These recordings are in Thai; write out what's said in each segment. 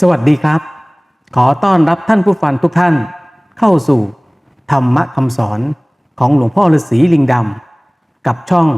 สวัสดีครับ ขอต้อนรับท่านผู้ฟังทุกท่าน เข้าสู่ธรรมะคำสอนของหลวงพ่อฤาษีลิงดำกับช่อง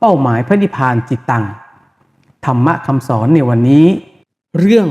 เป้าหมายพระนิพพานจิตตังธรรมะคำสอนในวันนี้ เรื่อง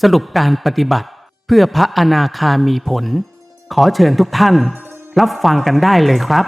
สรุปการปฏิบัติเพื่อพระอนาคามีผล ขอเชิญทุกท่านรับฟังกันได้เลยครับ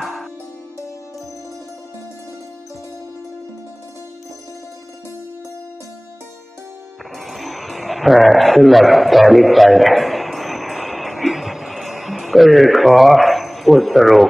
สำหรับตอนนี้ไป ก็จะขอพูดสรุป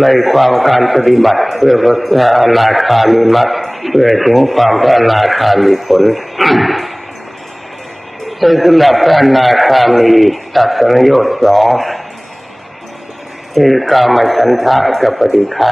ในความการปฏิบัติเพื่อพระอนาคามีมรรคเพื่อถึงความพระอนาคามีผลซึ่งสำหรับพระอนาคามีตัดสนโยชน์สองคือกามฉันทะกับปฏิฆะ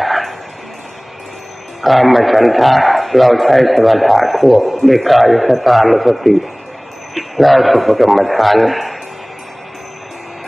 กามฉันทะ เราใช้สมถะควบด้วยกายคตานุสติและสุภกรรมฐาน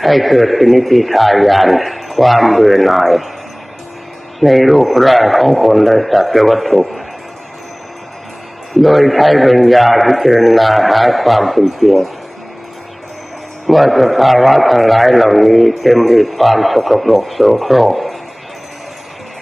ให้เกิดเป็นนิพิทายาน ความเบื่อหน่าย ในรูปร่างของคนและสัตว์และวัตถุ โดยใช้ปัญญาพิจารณาหาความเป็นจริงว่าสภาวะทั้งหลายเหล่านี้เต็มไปด้วยความสกปรกโสโครก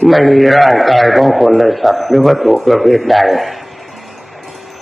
ไม่มีร่างกายของคนและสัตว์หรือวัตถุประเภทใด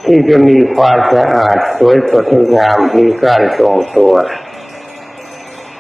ที่จะมีความสะอาดสวยสดงามมีการทรงตัว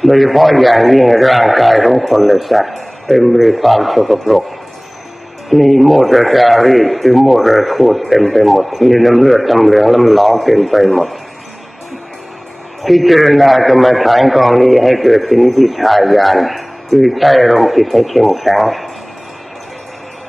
โดยเฉพาะอย่างยิ่งร่างกายของคนและสัตว์เต็มไปด้วยความสกปรก มีโมดการีหรือโมดระคูดเต็มไปหมด มีน้ำเลือดน้ำเหลืองน้ำหนองเต็มไปหมด พิจารณากรรมฐานกองนี้ให้เกิดเป็นนิพพิทายาน คือใช้อารมจิตให้เข้มแข็ง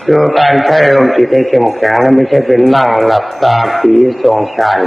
คือการใช้อารมณ์จิตให้เข้มแข็งนั้นไม่ใช่เป็นนั่งหลับตาผีทรงฌาน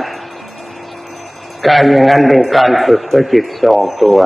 การอย่างนั้นเป็นการฝึกเพื่อจิตทรงตัว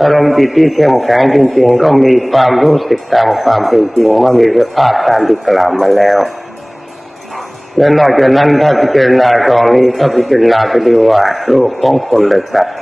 อารมณ์จิตที่เข้มแข็งจริง ๆ ก็มีความรู้สึกตามความเป็นจริงว่ามีสภาพตามที่กล่าวมาแล้ว และนอกจากนั้นถ้าพิจารณากองนี้ก็พิจารณาไปดูว่ารูปของคนและสัตว์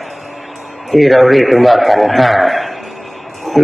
ที่เราเรียกกันว่าขันห้า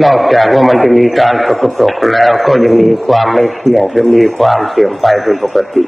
นอกจากว่ามันจะมีการสกปรกแล้วก็ยังมีความไม่เที่ยงจะมีความเสื่อมไปเป็นปกติ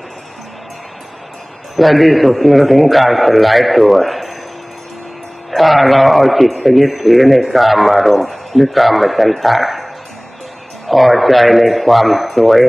และที่สุดมันก็ถึงการสลายตัว ถ้าเราเอาจิตไปยึดถือในกามอารมณ์หรือกามจันทะพอใจในความสวย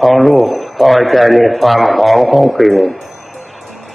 ของรูปพอใจในความหอมของกลิ่น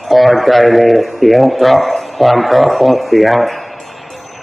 พอใจในเสียงเพราะความเพราะของเสียง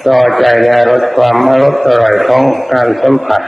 ต่อใจในรสความอรสอร่อยของการสัมผัส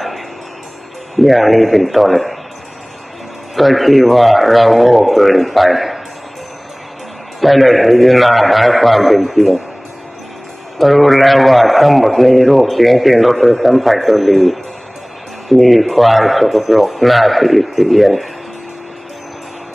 อย่างนี้เป็นต้นก็คิดว่าเราโง่เกินไป ไม่ได้พิจารณาหาความเป็นจริงรู้แล้วว่าทั้งหมดนี้รูปเสียงกลิ่นรสหรือสัมผัสก็ดี มีความสกปรกน่าสะอิดสะเอียน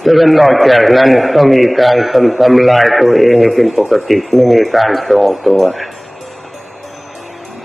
แล้วก็นอกจากนั้นก็มีการทำทำลายตัวเองให้เป็นปกติไม่มีการทรงตัว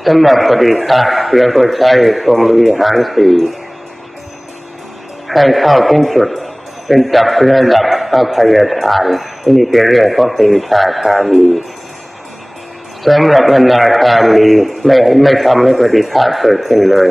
สำหรับปฏิฆะแล้วก็ใช้กรมวิหารสี่ให้เข้าถึงจุดเป็นจับระดับอภัยทานนี่เป็นเรื่องของสีชาคามีสำหรับอนาคามีไม่ไม่ทำให้ปฏิฆะเกิดขึ้นเลย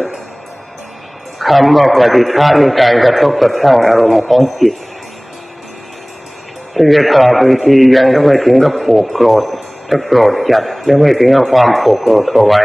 คำว่าปฏิฆะในการกระทบกระทั่งอารมณ์ของจิตที่จะกล่าวไปทียังก็ไม่ถึงกับผูกโกรธ ถ้าโกรธจัดยังไม่ถึงกับความผูกโกรธเอาไว้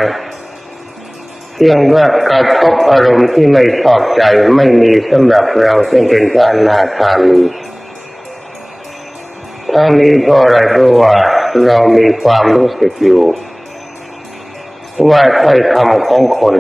เพียงว่ากระทบอารมณ์ที่ไม่ชอบใจไม่มีสำหรับเราซึ่งเป็นพระอนาคามีทั้งนี้เพราะอะไรเพราะว่าเรามีความรู้สึกอยู่ ว่าถ้อยคำของคน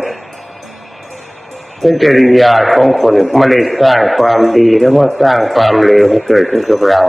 เป็นจริยาของคนไม่ได้สร้างความดีหรือว่าสร้างความเลวให้เกิดขึ้นกับเรา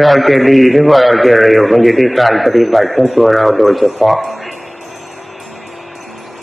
เราจะดีหรือว่าเราจะเร็วมันอยู่ที่การปฏิบัติของตัวเราโดยเฉพาะ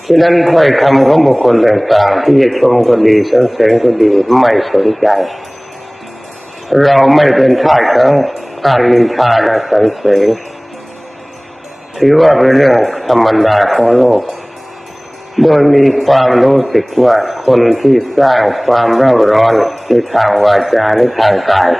ฉะนั้นถ้อยคำของบุคคลต่างๆ ที่จะชมก็ดีสรรเสริญก็ดีไม่สนใจ เราไม่เป็นท่าสของการนินทาและสรรเสริญถือว่าเป็นเรื่องธรรมดาของโลก โดยมีความรู้สึกว่าคนที่สร้างความเร่าร้อนในทางวาจาในทางกาย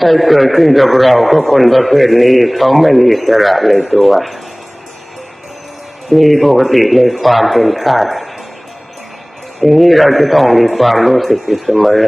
ให้เกิดขึ้นกับเราก็คนประเภทนี้เขาไม่มีอิสระในตัว มีปกติในความเป็นธาตุอย่างนี้เราจะต้องมีความรู้สึกอยู่เสมอ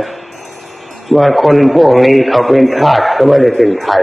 ว่าคนพวกนี้เขาเป็นทาสก็ไม่ได้เป็นไทย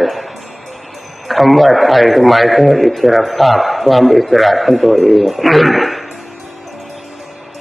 คำว่าไทยก็หมายถึงอิสระภาพความอิสระของตัวเอง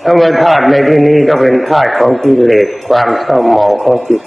ถ้าว่าธาตุในที่นี้ก็เป็นธาตุของกิเลสความเศร้าหมองของจิต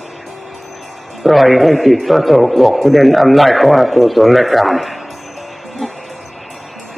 ปล่อยให้จิตก็โศกบกผู้เด่นอำนาจของอกุศลกรรม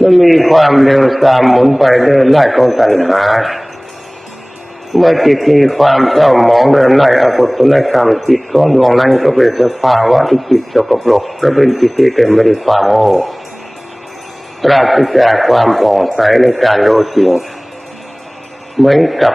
มันมีความเร็วตามหมุนไปเดินไล่ของตัณหา เมื่อจิตมีความเศร้าหมองเดินไล่อกุศลกรรมจิตของดวงนั้นก็เป็นสภาวะที่จิตสกปรกและเป็นจิตที่เต็มไปด้วยความโง่ปราศจากความผ่องใสในการรู้จริงเหมือนกับ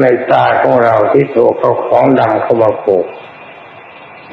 ในตาของเราที่ถูกเอาของดำเข้ามาโปก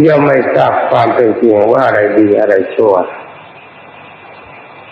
ย่อมไม่ทราบความเป็นจริงว่าอะไรดีอะไรชั่ว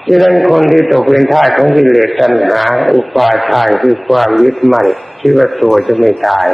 ดังนั้นคนที่ตกเป็นทาสของกิเลสตัณหา อุปาทานคือความยึดมั่นคิดว่าตัวจะไม่ตาย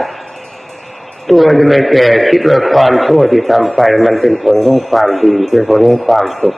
ตัวจะไม่แก่คิดว่าความชั่วที่ทำไปมันเป็นผลของความดีเป็นผลของความสุข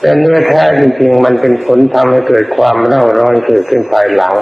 แต่เนื้อแท้จริงๆมันเป็นผลทำให้เกิดความเร่าร้อนเกิดขึ้นภายหลัง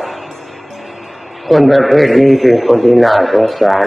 คนประเภทนี้เป็นคนที่น่าสงสาร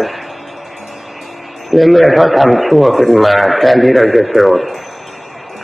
และเมื่อเขาทำชั่วขึ้นมาแทนที่เราจะโกรธ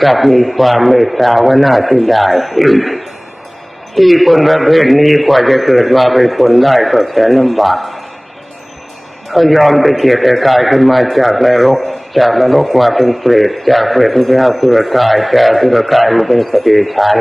กลับมีความเมตตาว่าน่าเสียดายที่คนประเภทนี้กว่าจะเกิดมาเป็นคนได้ก็แสนลำบากเขายอมไปเกียรติกายขึ้นมาจากนรก จากนรกมาเป็นเปรตจากเปรตไปหาสุรกายจากสุรกายมาเป็นสติฉัน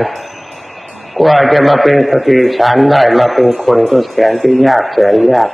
กว่าจะมาเป็นสติฉันได้มาเป็นคนก็แสนที่ยากแสนยาก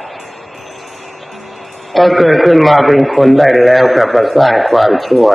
พอเกิดขึ้นมาเป็นคนได้แล้วกลับมาสร้างความชั่ว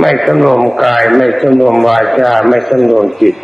ไม่สำรวมกายไม่สำรวมวาจาไม่สำรวมจิต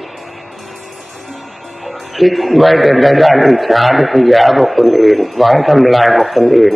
คิดไว้แต่ในด้านอิจฉาทิษยาบุคคลอื่น หวังทำลายบุคคลอื่น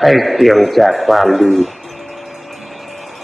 ให้เสี่ยมจากความดี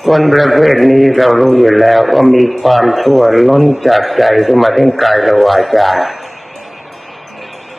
คนประเภทนี้เรารู้อยู่แล้วว่ามีความชั่วล้นจากใจขึ้นมาทั้งกายและวาจา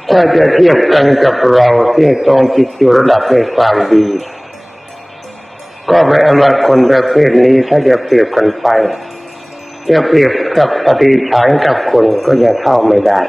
ถ้าจะเทียบกันกับเราที่ตรงจิตอยู่ระดับในความดี ก็ไปเอามาคนประเภทนี้ถ้าจะเปรียบกันไปจะเปรียบกับปฏิฉานกับคนก็ยังเข้าไม่ได้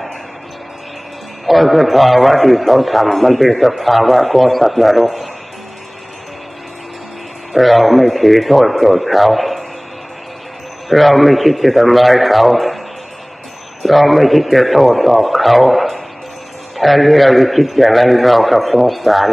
เพราะสภาวะที่เขาทำมันเป็นสภาวะของสัตว์นรก เราไม่ถือโทษโกรธเขา เราไม่คิดจะทำร้ายเขา เราไม่คิดจะโทษตอบเขา แทนที่เราจะคิดอย่างนั้นเรากับสงสาร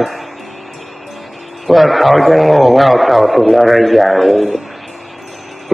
ว่าเขาจะโง่เง่าเต่าตุนอะไรอย่างนี้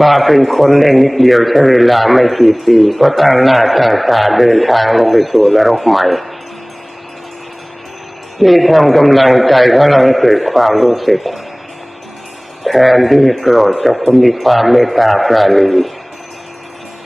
มาเป็นคนได้นิดเดียวใช้เวลาไม่กี่ปี ก็ตั้งหน้าตั้งตาเดินทางลงไปสู่นรกใหม่นี่ทำกำลังใจของเราให้เกิดความรู้สึก แทนที่โกรธจะคนมีความเมตตาปราณี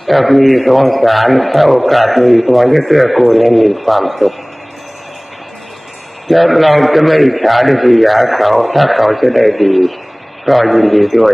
ถ้ามีสงสารถ้าโอกาสมีความจะเกื้อกูลให้มีความสุข แล้วเราจะไม่อิจฉาดิษยาเขาถ้าเขาจะได้ดี ก็ยินดีด้วย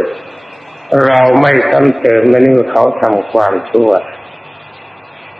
เราไม่ซ้ำเติมมันนี่เขาทำความชั่ว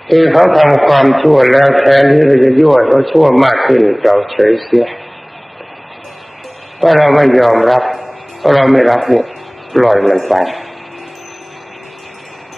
เออเขาทำความชั่วแล้วแทนที่เราจะยั่วเขาชั่วมากขึ้นเราเฉยเสียเพราะเราไม่ยอมรับเพราะเราไม่รับเนี่ยปล่อยมันไป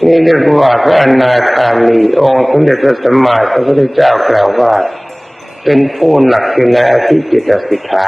นี่เรียกว่าพระอนาคามีองค์สมเด็จพระสัมมาสัมพุทธเจ้ากล่าวว่า เป็นผู้หนักอยู่ในอธิจิตสิกขา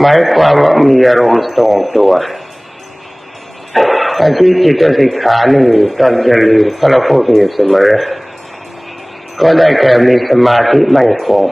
หมายความว่ามีอารมณ์ทรงตัวอธิจิตสิกขานี่ตอนจะลืมพระเราพูดอยู่เสมอ ก็ได้แก่มีสมาธิมั่นคง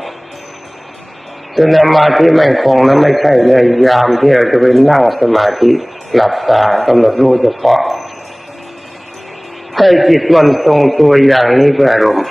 สมาธิมั่นคงนั้นไม่ใช่ในยามที่เราจะไปนั่งสมาธิหลับตากำหนดรู้เฉพาะให้จิตมันทรงตัวอย่างนี้เป็นอารมณ์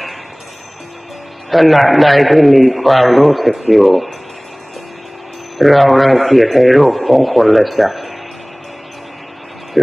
ขณะใดที่มีความรู้สึกอยู่ เรารังเกียจในรูปของคนละสัตว์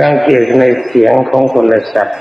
รังเกียจในเสียงของคนละสัตว์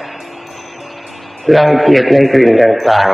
รังเกียจในกลิ่นต่าง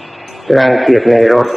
ๆรังเกียจในรส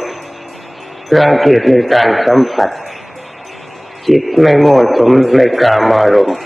รังเกียจในการสัมผัส จิตไม่โม่สมในกามารมณ์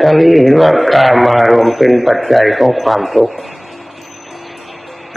ทั้งนี้เห็นว่ากามารมณ์เป็นปัจจัยของความทุกข์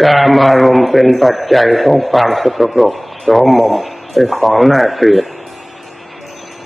กามารมณ์เป็นปัจจัยของความสกปรกโสมมเป็นของน่าเกลียด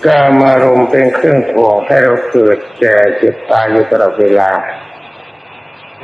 กามารมณ์เป็นเครื่องถ่วงให้เราเกิดแก่เจ็บตายอยู่ตลอดเวลา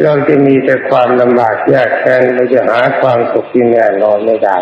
เราจะมีแต่ความลำบากยากแค้นเราจะหาความสุขที่แน่นอนไม่ได้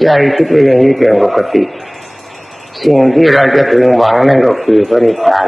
ใจคิดไปอย่างนี้เป็นปกติ สิ่งที่เราจะถึงหวังนั่นก็คือพระนิพพาน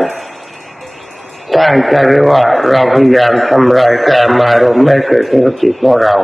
ตั้งใจไว้ว่าเราพยายามทำลายการมารมณ์ไม่เกิดขึ้นกับจิตของเรา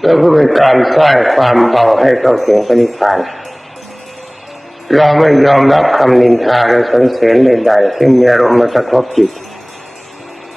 แล้วเพื่อเป็นการสร้างความเบาให้เข้าถึงพระนิพพานเราไม่ยอมรับคำนินทาและสรรเสริญใดๆที่มีอารมณ์มากระทบจิต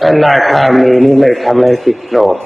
อนาคามีนี้ไม่ทำให้จิตโกรธ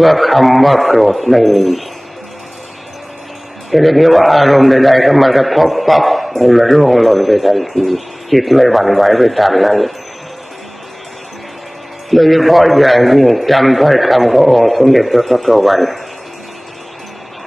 ว่าคำว่าโกรธไม่มีเรียกว่าอารมณ์ใดๆเข้ามากระทบปั๊บมันร่วงหล่นไปทันที จิตไม่หวั่นไหวไปตามนั้นโดยเฉพาะอย่างยิ่งจำถ้อยคำขององค์สมเด็จพระพุทธวัน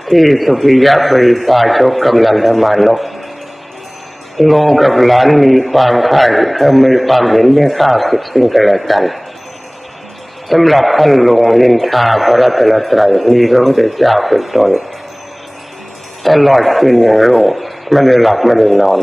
ที่สุภิยะบริปาชกกำนันธรรมานกลงกับหลานมีความค่ายเขามีความเห็นไม่ค่าสิทธิ์ซึ่งกันและกันสำหรับท่านลงนินทาพระรัตนตรัยมีพระพุทธเจ้าเป็นตนตลอดคืนอย่างโรคไม่ได้หลับไม่ได้นอน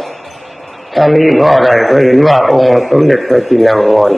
ทั้งนี้เพราะอะไรเพราะเห็นว่าองค์สมเด็จพระจินวร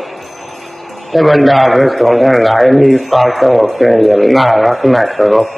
และบรรดาพระสงฆ์ทั้งหลายมีความสงบเป็นอย่างน่ารักน่าเคารพ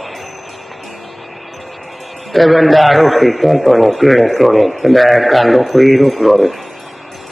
แต่บรรดาลูกศิษย์ของตนเกลื่อนกลนแสดงการลุกลี้ลุกลน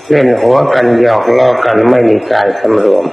เล่นหัวกันหยอกล้อกันไม่มีการสำรวม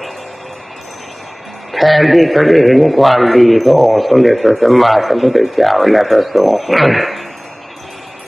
แทนที่เขาจะเห็นความดีพระองค์สมเด็จพระสัมมาสัมพุทธเจ้าและพระสงฆ์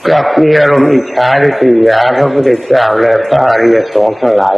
กลับมีอารมณ์อิจฉาริษยาพระพุทธเจ้าและพระอริยสงฆ์ทั้งหลาย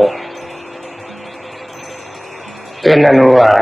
เป็นอนุว่า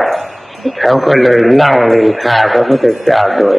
เขาก็เลยนั่งนินทาพระพุทธเจ้าโดย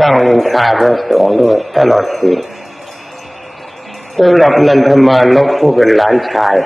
นั่งนินทาพระสงฆ์ด้วยตลอดคืนสำหรับนันทมานกผู้เป็นหลานชาย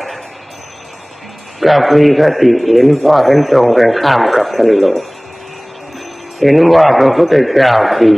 กลับมีคติเห็นพ่อเห็นตรงกันข้ามกับท่านโลกเห็นว่าพระพุทธเจ้าดี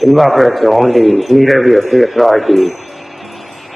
เห็นว่าพระสงฆ์ดีมีระเบียบเรียบร้อยดี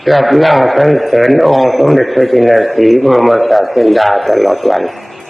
กลับนั่งสรรเสริญองค์สมเด็จพระจินสีบรมศาสดาตลอดวัน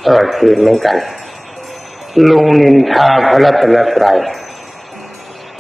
ตลอดคืนเหมือนกัน ลุงนินทาพระรัตนตรัย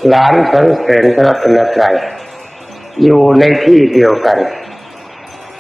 หลานสรรเสริญพระรัตนตรัยอยู่ในที่เดียวกัน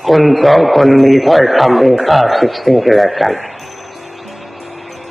คนสองคนมีถ้อยคำเป็นข้าศึกซึ่งกันและกัน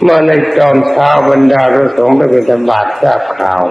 เมื่อในตอนเช้าบรรดาพระสงฆ์ไปเป็นบาตทราบข่าว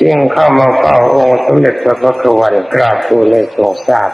จึงเข้ามาเฝ้าองค์สมเด็จพระพักตร์วันกราบทูลในทรงทราบ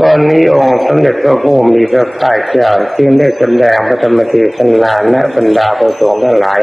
ตอนนี้องค์สมเด็จพระผู้มีพระภาคเจ้าจึงได้แสดงพระธรรมเทศนาและบรรดาพระสงฆ์ทั้งหลาย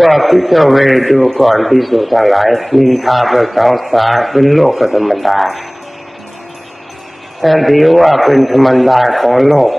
ว่าพิจเวดูก่อนพิสุทั้งหลายนินทาประสังสาเป็นโลกธรรมดาแทนที่ว่าเป็นธรรมดาของโลก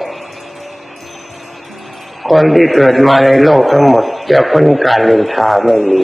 คนที่เกิดมาในโลกทั้งหมดจะพ้นการนินทาไม่มี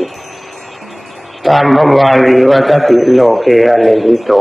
ตามพระวาลีว่าสติโลเกอเนหิโต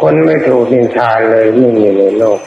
คนไม่ถูกนินทาเลยไม่มีในโลก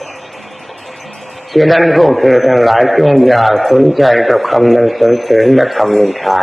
ฉะนั้นพวกเธอทั้งหลายจงอย่าสนใจกับคำนั้นสรรเสริญและคำนินทา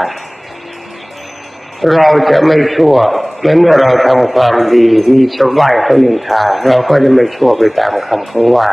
เราจะไม่ชั่วแม้เมื่อเราทำความดีมีชาวบ้านเขานินทา เราก็จะไม่ชั่วไปตามคำเขาว่า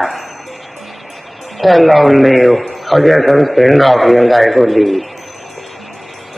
ถ้าเราเลวเขาจะสรรเสริญเราเพียงใดก็ดี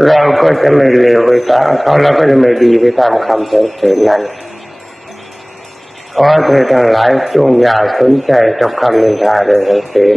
เราก็จะไม่เลวไปตามเขาเราก็จะไม่ดีไปตามคำสรรเสริญนั้นขอเธอทั้งหลายจงอย่าสนใจกับคำนินทาโดยสังเสริญ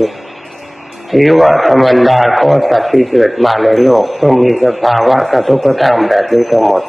ถือว่าธรรมดาของสัตว์ที่เกิดมาในโลกต้องมีสภาวะกระทุกข์กระทั่งแบบนี้ทั้งหมด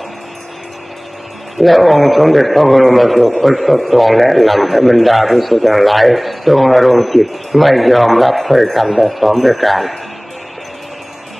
และองค์สมเด็จพระบรมสุคตก็ทรงแนะนำให้บรรดาพิสุทั้งหลายจงอารมณ์จิตไม่ยอมรับถ้อยคำแต่สองประการ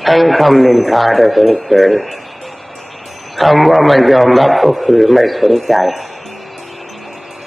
ทั้งคำนินทาแต่สรรเสริญคำว่าไม่ยอมรับก็คือไม่สนใจ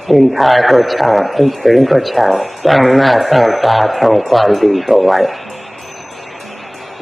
นินทาก็ช่างสรรเสริญก็ช่างตั้งหน้าตั้งตาทำความดีเข้าไว้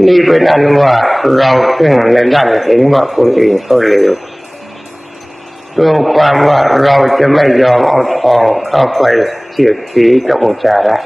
นี่เป็นอันว่าเราซึ่งในด้านเห็นว่าคนอื่นเขาเลว รวมความว่าเราจะไม่ยอมเอาทองเข้าไปเสียดสีกับอุจาระ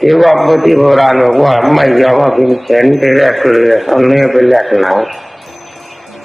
ที่ว่าพุทธิโบราณบอกว่าไม่ยอมเอาพิมเสนไปแลกเกลือเอาเนื้อไปแลกหนัง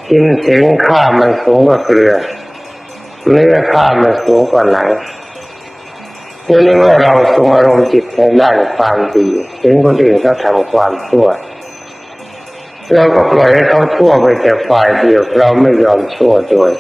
พิมเสนค่ามันสูงกว่าเกลือเนื้อค่ามันสูงกว่าหนังนี่เรียกว่าเราทรงอารมณ์จิตในด้านความดีเห็นคนอื่นเขาทำความชั่ว เราก็ปล่อยให้เขาชั่วไปแต่ฝ่ายเดียว เราไม่ยอมชั่วด้วย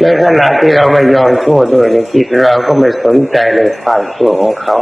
ในขณะที่เราไม่ยอมชั่วด้วยในจิตเราก็ไม่สนใจในความชั่วของเขา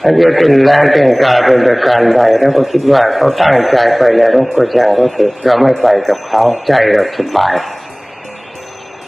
ถ้าจะเป็นแรงเป็นกายเป็นประการใดแล้วก็คิดว่าเขาตั้งใจไปแล้วก็ช่างเขาเถอเราไม่ไปกับเขาใจเราสบาย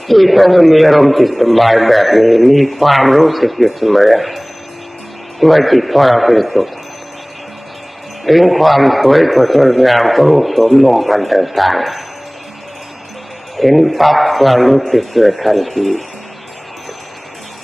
ที่เขาไม่มีอารมณ์จิตสบายแบบนี้มีความรู้สึกอยู่เสมอว่าจิตของเราเป็นสุข ถึงความสวยสดงามก็รูปสมนมพันธ์ต่างๆ เห็นปั๊บความรู้สึกเกิดทันที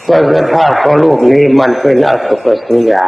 ว่าสภาพของรูปนี้มันเป็นอสุภสัญญา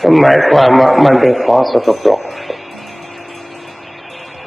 ก็หมายความว่ามันเป็นของสกปรก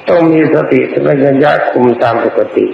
ต้องมีสติสัมปชัญญะคุมตามปกติ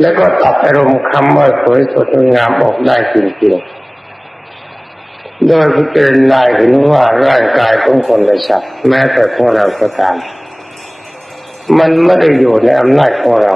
แล้วก็ตัดอารมณ์คำว่าสวยสดงามออกได้จริงๆ โดยพิจารณาเห็นว่าร่างกายของคนละสัตว์แม้แต่พวกเราก็ตาม มันไม่ได้อยู่ในอำนาจของเรา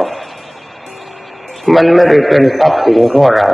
มันไม่ได้เป็นทรัพย์สินของเรา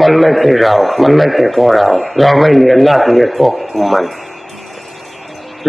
มันไม่ใช่เรา มันไม่ใช่ของเรา เราไม่มีอำนาจที่จะควบคุมมัน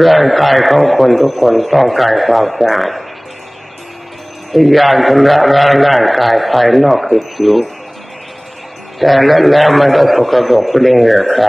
ร่างกายของคนทุกคนต้องการความสะอาดพยายามชำระร่างกายภายนอกคือผิว แต่นั้นแล้วมันก็สกปรกไปด้วยเหงื่อใคร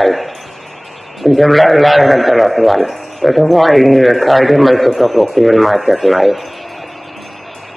มันชำระล้างกันตลอดวันแต่ถ้าว่าไอ้เหงื่อใครที่มันสกปรกนี่มันมาจากไหน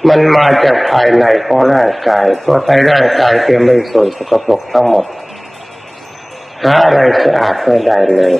มันมาจากภายในของร่างกายเพราะในร่างกายเต็มไปด้วยส่วนสกปรกทั้งหมดหาอะไรสะอาดไม่ได้เลย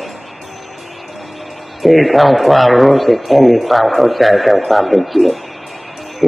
ที่ทำความรู้สึกให้มีความเข้าใจตามความเป็นจริง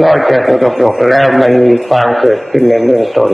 นอกจากสกปรกแล้วมันมีความเกิดขึ้นในเบื้องต้น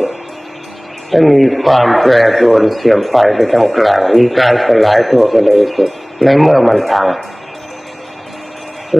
และมีความแปรปรวนเสื่อมไปไปทางกลาง มีการสลายตัวไปในที่สุดในเมื่อมันพัง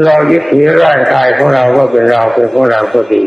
เรายึดถือร่างกายของเราว่าเป็นเราเป็นของเราก็ดี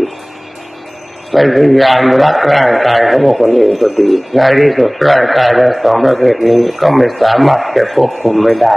ไปพยายามรักร่างกายของคนอื่นก็ดีในที่สุดร่างกายทั้งสองประเภทนี้ก็ไม่สามารถจะควบคุมไม่ได้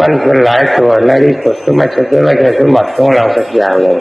มันสลายตัวในที่สุดก็ไม่ใช่ไม่ใช่สมบัติของเราสักอย่างเลย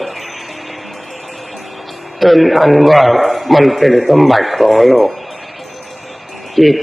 เป็นอันว่ามันเป็นสมบัติของโลก จิต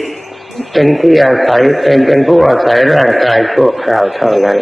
เป็นที่อาศัยเป็นเป็นผู้อาศัยร่างกายชั่วคราวเท่านั้น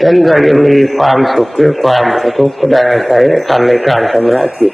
ฉันเราจะมีความสุขหรือความทุกข์ก็ได้อาศัยกันในการชำระจิต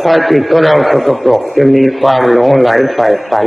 ถ้าจิตของเราสกปรกจะมีความหลงไหลฝ่ายฝัน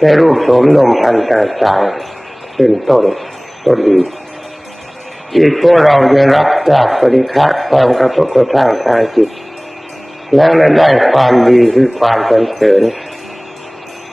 ในรูปโสมนมพันต่างๆเป็นต้นก็ดี จิตของเราจะรับจากปริฆะความกระทบกระทั่งทางจิต แล้วได้ความดีคือความสรรเสริญ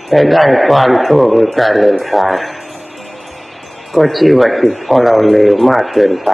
ได้ได้ความชั่วคือการเดินทางก็ชื่อว่าจิตของเราเลวมากเกินไป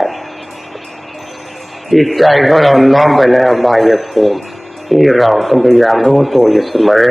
จิตใจของเราน้อมไปในอบายภูมิที่เราต้องพยายามรู้ตัวอยู่เสมอ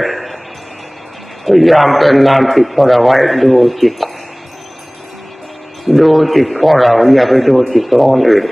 พยายามเป็นนามจิตของเราไว้ดูจิต ดูจิตของเราอย่าไปดูจิตของคนอื่น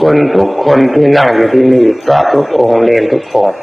คนทุกคนที่นั่งอยู่ที่นี่พระทุกองค์เนทุกคน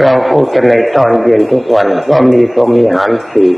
เราพูดกันในตอนเย็นทุกวันว่ามีพรมีหารสี่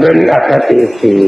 เป็นอคติสี่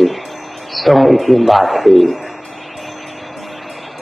ทรงอิทิบาทสี่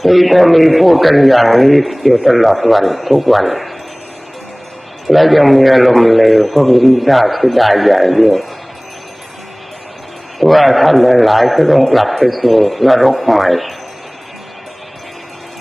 นี่ถ้ามีพูดกันอย่างนี้อยู่ตลอดวันทุกวัน และยังมีอารมณ์เลวก็มีด้าเสียดายอย่างยิ่ง ว่าท่านหลายๆก็ต้องกลับไปสู่นรกใหม่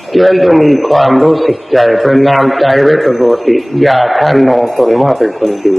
เพื่อนต้องมีความรู้สึกใจเป็นนามใจไว้ปกติอย่าท่านนองตนว่าเป็นคนดี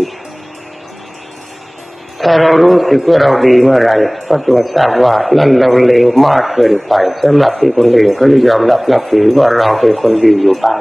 ถ้าเรารู้สึกว่าเราดีเมื่อไรก็จงทราบว่านั่นเราเลวมากเกินไปสำหรับที่คนอื่นเขาจะยอมรับนับถือว่าเราเป็นคนดีอยู่บ้าง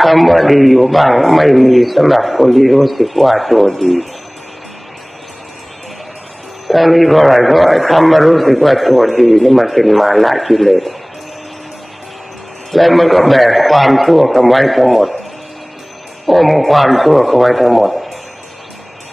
คำว่าดีอยู่บ้างไม่มีสำหรับคนที่รู้สึกว่าตัวดี ถ้ามีเพราะอะไรเพราะไอ้คำมารู้สึกว่าตัวดีนี่มันเป็นมานะกิเลสและมันก็แบกความชั่วกันไว้ทั้งหมดอมความชั่วกันไว้ทั้งหมด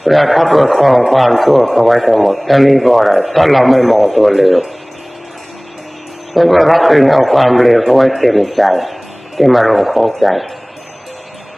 ประคับประคองความชั่วกันไว้ทั้งหมดทั้งนี้เพราะอะไรเพราะเราไม่มองตัวเลวแล้วก็รับเองเอาความเลวเขาไว้เต็มใจที่มาลงของใจ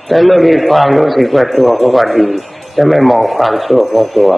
แต่เมื่อมีความรู้สึกว่าตัวเขาว่าดีจะไม่มองความชั่วของตัว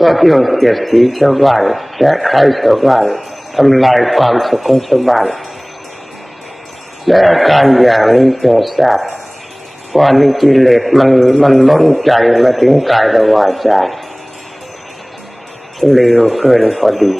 ก็เที่ยวเสียดสีชาวบ้านและใครชาวบ้านทำลายความสุขของชาวบ้านและอาการอย่างนี้จงทราบว่านี่กิเลสมันมันล้นใจมาถึงกายและวาจาเร็วเกินพอดี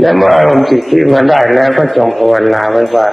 และเมื่ออารมณ์จิตที่มาได้แล้วก็จงภาวนาไว้ว่า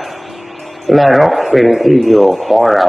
นรกเป็นที่อยู่ของเรา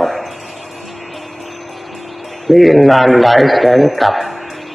นี่นานหลายแสนกับ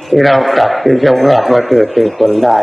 ที่เรากลับที่จะกลับมาเกิดเป็นคนได้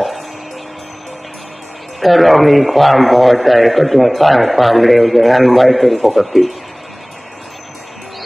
ถ้าเรามีความพอใจก็จงสร้างความเร็วอย่างนั้นไว้เป็นปกติ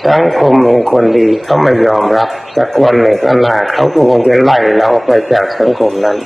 สังคมของคนดีเขาไม่ยอมรับสักวันหนึ่งข้างหน้าเขาก็คงจะไล่เราออกไปจากสังคมนั้น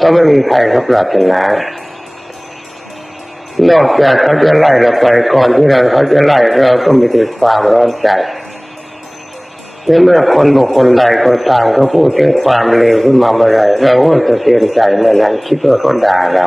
ก็ไม่มีใครเขาปรารถนานอกจากเขาจะไล่เราไปก่อนที่เราเขาจะไล่เราก็มีแต่ความร้อนใจ ในเมื่อคนบุคคลใดก็ตามเขาพูดถึงความเลวขึ้นมาเมื่อไรเราก็จะเตือนใจเมื่อนั้นคิดว่าเขาด่าเรา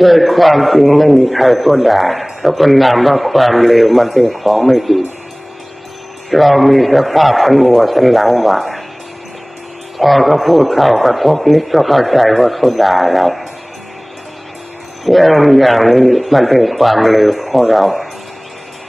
ด้วยความจริงไม่มีใครก็ด่าเขาก็นามว่าความเลวมันเป็นของไม่ดี เรามีสภาพพันวัวสันหลังหวาพอเขาพูดเข้ากระทบนิดก็เข้าใจว่าเขาด่าเราอย่างอย่างนี้มันเป็นความเลวของเรา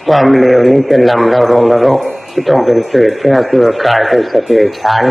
ความเลวนี้จะนำเราลงนรก ที่ต้องเป็นเศษแค่ตัวกายเป็นสเตชาน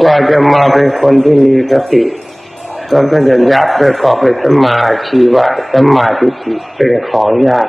กว่าจะมาเป็นคนที่มีสติต้องก็จะยับประกอบเป็นสมาชีวะสมาทิเป็นของยาก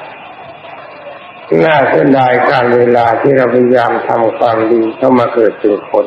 น่าเสียดายการเวลาที่เราพยายามทำความดีเข้ามาเกิดเป็นคน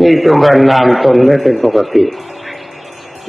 นี่จงประนามตนไม่เป็นปกติ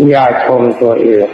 อย่าชมตัวเอง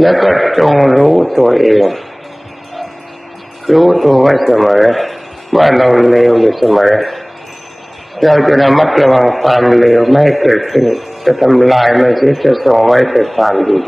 แล้วก็จงรู้ตัวเอง รู้ตัวไว้เสมอ ว่าเราเลวอยู่เสมอ เราจะระมัดระวังความเลวไม่ให้เกิดขึ้น จะทำลายมันเสียจะส่งไว้แต่ความดี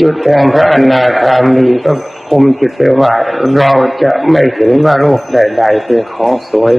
จุดแห่งพระอนาคามีก็คุมจิตไปว่าเราจะไม่เห็นว่ารูปใด ๆ เป็นของสวย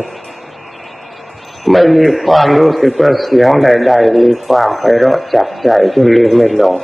ไม่มีความรู้สึกว่าเสียงใด ๆ มีความไพเราะจับใจจนลืมไม่ลง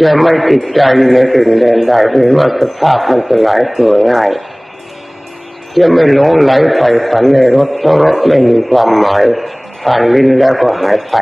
จะไม่ติดใจอยู่ในสิ่งใดๆเห็นว่าสภาพมันสลายตัวง่าย จะไม่หลงไหลไปฝันในรถเพราะรถไม่มีความหมายผ่านลิ้นแล้วก็หายไป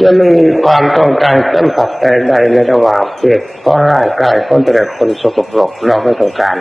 จะไม่มีความต้องการสัมผัสใดๆในระหว่างเพศเพราะร่างกายของแต่คนสกปรกเราไม่ต้องการ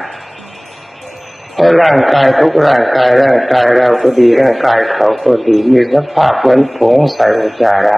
เพราะร่างกายทุกร่างกายร่างกายเราก็ดีร่างกายเขาก็ดีมีสภาพเหมือนผงใส่อุจจาระ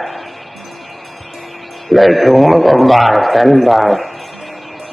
ในถุงมันก็บางแสนบาง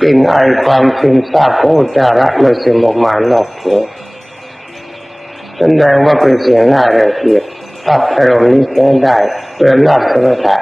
กลิ่นไอความซึมซาบของอุจจาระมันซึมออกมานอกถุงแสดงว่าเป็นเสียงหน้าระเกียดตัดอารมณ์นี้ใช้ได้เพื่อนาสมถะ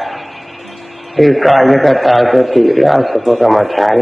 คือกายกตาสติและสุภกรรมฐาน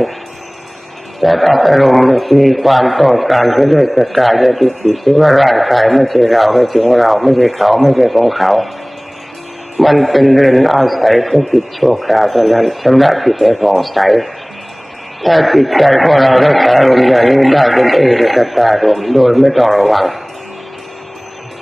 และตัดอารมณ์มีความต้องการที่ด้วยสกายทิฏฐิที่ว่าร่างกายไม่ใช่เราไม่ใช่ของเรา ไม่ใช่เขาไม่ใช่ของเขา มันเป็นเรือนอาศัยของจิตชั่วคราวเท่านั้นชำระจิตให้ผ่องใสถ้าจิตใจของเรารักษาอารมอย่างนี้ได้เป็นเอกกตารมณ์โดยไม่ต้องระวัง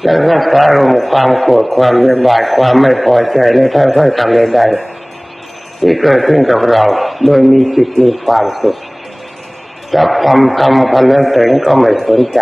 และรักษาอารมความโกรธความเบียดบายความไม่พอใจในท่าถ้อยคำใดๆที่เกิดขึ้นกับเรา โดยมีจิตมีความสุขจับคำคำพันนั้นเสงก็ไม่สนใจ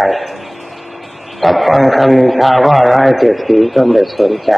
รับฟังคำนินทาว่าร้ายเสียสีก็ไม่สนใจ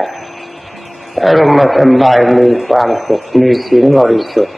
อารมณ์สบายมีความสุขมีศีลบริสุทธิ์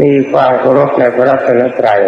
มีความเคารพในพระรัตนตรัย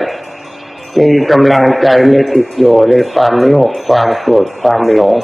มีกำลังใจไม่ติดโยในความโลภความโกรธความหลง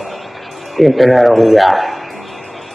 ที่เป็นอารมณ์หยาบ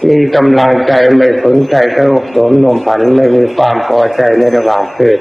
มีกำลังใจไม่สนใจกระโลกสมนมผันไม่มีความพอใจในระหว่างเพศ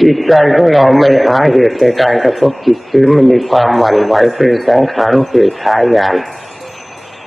จิตใจของเราไม่หาเหตุในการกระทบจิตคือไม่มีความหวั่นไหวเป็นสังขารเกิดขายาน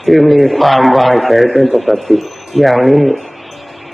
คือมีความวางเฉยเป็นปกติ อย่างนี้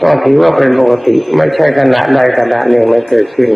ก็ถือว่าเป็นปกติไม่ใช่ขณะใดขณะหนึ่งไม่เกิดขึ้น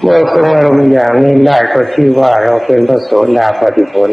เมื่อทรงอารมณ์อย่างนี้ได้ก็ชื่อว่าเราเป็นพระโสดาปฏิผล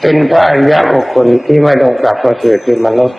เป็นพระอริยบุคคลที่ไม่ต้องกลับมาเกิดเป็นมนุษย์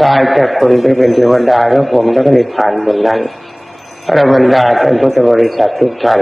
ตายจากคนไปเป็นเทวดาแล้วผมแล้วก็นิพพานบนนั้นพระบรรดาท่านพุทธบริษัททุกท่าน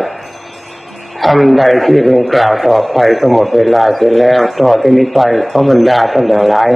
ทำใดที่เป็นกล่าวต่อไปก็หมดเวลาเสร็จแล้ว ต่อที่นี้ไปขอบรรดาท่านทั้งหลาย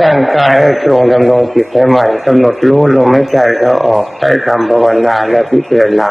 ร่างกายให้ตรงดำรงจิตให้ใหม่กำหนดรู้ลมหายใจเขาออกใช้คำภาวนาและพิจารณา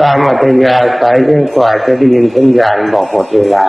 ตามอัตยาสายยิ่งกว่าจะได้ยินสัญญาณบอกหมดเวลา